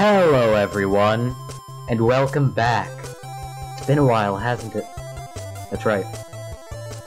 Hello, everyone, and welcome back. It's been a while, hasn't it? That's right.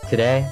Today,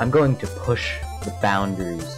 I'm going to push the boundaries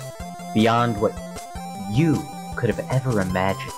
beyond what you could have ever imagined.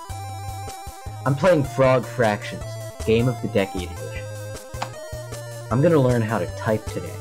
I'm playing Frog Fractions, Game of the Decade Edition. I'm gonna learn how to type today.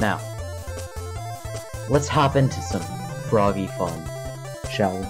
Now, let's hop into some froggy fun, shall we?